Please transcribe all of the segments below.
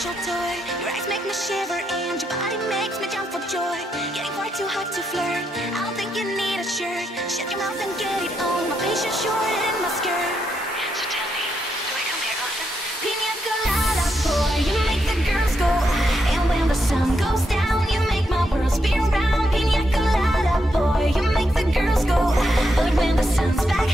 special toy. Your eyes make me shiver and your body makes me jump for joy. Getting far too hot to flirt. I don't think you need a shirt. Shut your mouth and get it on. My patience short in my skirt.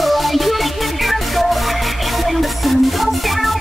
Boy, you make the girls go. And when the sun goes down,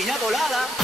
pequeña colada.